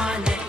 one.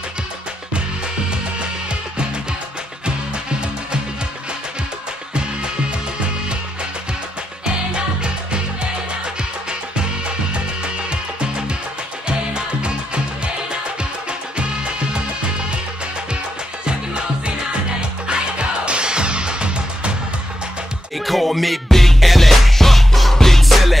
They call me Big L.A., Big Silly,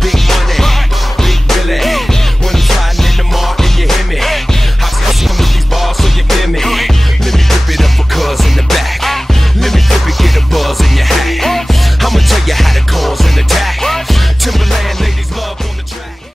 Big Money.